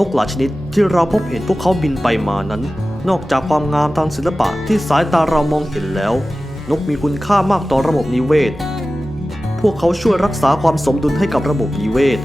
นกหลายชนิดที่เราพบเห็นพวกเขาบินไปมานั้น นอกจากความงามทางศิลปะที่สายตาเรามองเห็นแล้ว นกมีคุณค่ามากต่อระบบนิเวศ พวกเขาช่วยรักษาความสมดุลให้กับระบบนิเวศ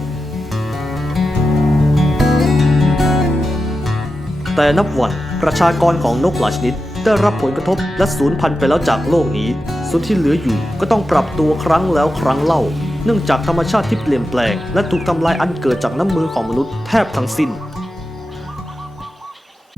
แต่นับวันประชากรของนกหลายชนิดได้รับผลกระทบและสูญพันธุ์ไปแล้วจากโลกนี้ ส่วนที่เหลืออยู่ก็ต้องปรับตัวครั้งแล้วครั้งเล่า เนื่องจากธรรมชาติที่เปลี่ยนแปลง และถูกทำลายอันเกิดจากน้ำมือของมนุษย์แทบทั้งสิ้น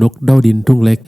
นกเด้าดินทุ่งเล็ก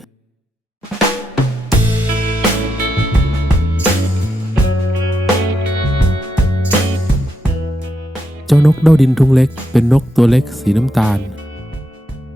เจ้านกเด้าดินทุ่งเล็ก เป็นนกตัวเล็กสีน้ำตาล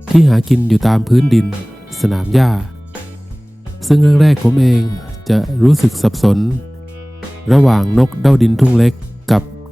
ที่หากินอยู่ตามพื้นดิน สนามหญ้า ซึ่งแรกๆผมเองจะรู้สึกสับสน ระหว่างนกเด้าดินทุ่งเล็ก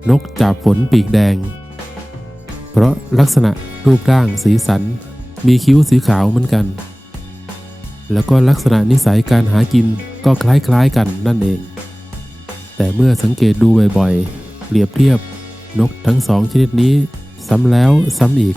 นกจาบฝนปีกแดง เพราะลักษณะรูปร่างสีสัน มีคิ้วสีขาวเหมือนกัน แล้วก็ลักษณะนิสัยการหากินก็คล้ายๆกันนั่นเอง แต่เมื่อสังเกตดูบ่อยๆ เปรียบเทียบนกทั้งสองชนิดนี้ซ้ำแล้วซ้ำอีก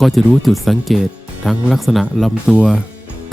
ก็จะรู้จุดสังเกตทั้งลักษณะลำตัว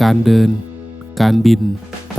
การเดิน การบิน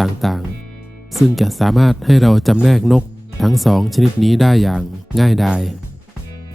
ต่างๆ ซึ่งจะสามารถให้เราจำแนกนก ทั้งสองชนิดนี้ได้อย่างง่ายดาย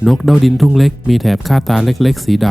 นกเด้าดินทุ่งเล็กมีแถบค่าตาเล็กๆ สีด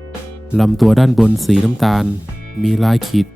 ำลำตัวด้านบนสีน้ำตาล มีลายขีด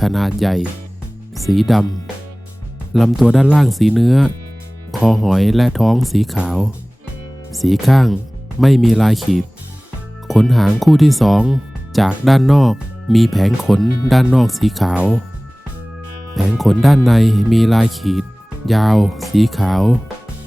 ขนาดใหญ่ สีดำลำตัวด้านล่างสีเนื้อ คอหอยและท้องสีขาว สีข้างไม่มีลายขีด ขนหางคู่ที่สองจากด้านนอกมีแผงขนด้านนอกสีขาว แผงขนด้านในมีลายขีด ยาว สีขาว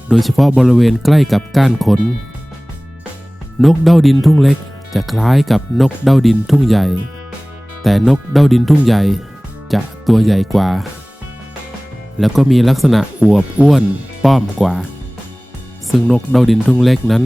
โดยเฉพาะบริเวณใกล้กับก้านขน นกเด้าดินทุ่งเล็กจะคล้ายกับนกเด้าดินทุ่งใหญ่ แต่นกเด้าดินทุ่งใหญ่จะตัวใหญ่กว่า แล้วก็มีลักษณะอวบอ้วนป้อมกว่า ซึ่งนกเด้าดินทุ่งเล็กนั้น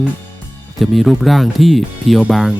จะมีรูปร่างที่เพียวบาง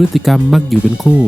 พฤติกรรมมักอยู่เป็นคู่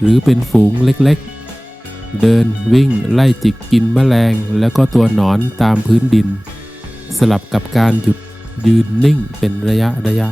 หรือเป็นฝูงเล็กๆ เดินวิ่งไล่จิกกินแมลง แล้วก็ตัวหนอนตามพื้นดิน สลับกับการหยุดยืนนิ่งเป็นระยะระยะ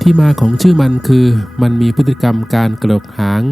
ที่มาของชื่อมันคือมันมีพฤติกรรมการกระดกหาง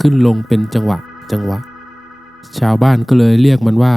ขึ้นลงเป็นจังหวะจังหวะ ชาวบ้านก็เลยเรียกมันว่า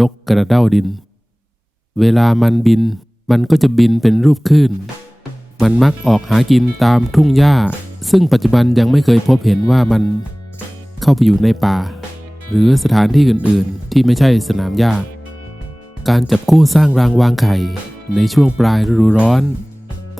นกกระเด้าดิน เวลามันบิน มันก็จะบินเป็นรูปคลื่น มันมักออกหากินตามทุ่งหญ้า ซึ่งปัจจุบันยังไม่เคยพบเห็นว่ามันเข้าไปอยู่ในป่า หรือสถานที่อื่นๆ ที่ไม่ใช่สนามหญ้า การจับคู่สร้างรังวางไข่ ในช่วงปลายฤดูร้อน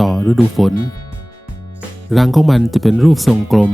ต่อฤดูฝน รังของมันจะเป็นรูปทรงกลม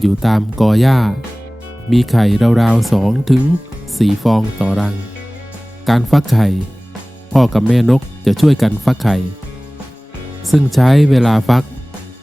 อยู่ตามกอหญ้า มีไข่ราวๆสองถึงสี่ฟองต่อรัง การฟักไข่ พ่อกับแม่นกจะช่วยกันฟักไข่ ซึ่งใช้เวลาฟัก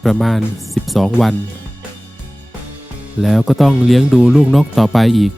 ประมาณ 12 วัน แล้วก็ต้องเลี้ยงดูลูกนกต่อไปอีก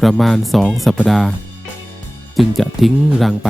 ประมาณ 2 สัปดาห์ จึงจะทิ้งรังไป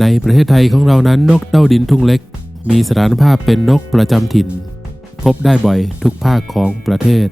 ในประเทศไทยของเรานั้นนกเต้าดินทุ่งเล็ก มีสถานภาพเป็นนกประจำถิ่น พบได้บ่อยทุกภาคของประเทศ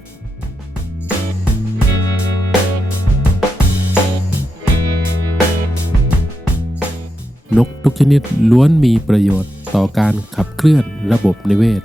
นกทุกชนิดล้วนมีประโยชน์ต่อการขับเคลื่อนระบบนิเวศ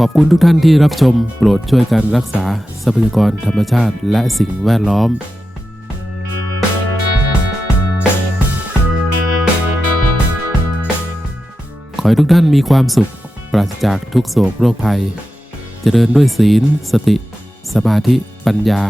ขอบคุณทุกท่านที่รับชม โปรดช่วยกันรักษาทรัพยากรธรรมชาติ และสิ่งแวดล้อมขอให้ทุกท่านมีความสุข ปราศจากทุกโศกโรคภัย เจริญด้วยศีล สติ สมาธิปัญญา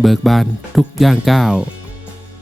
เบิกบานทุกย่างก้าว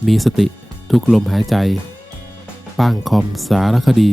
มีสติทุกลมหายใจ ป้างคอมสารคดี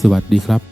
สวัสดีครับ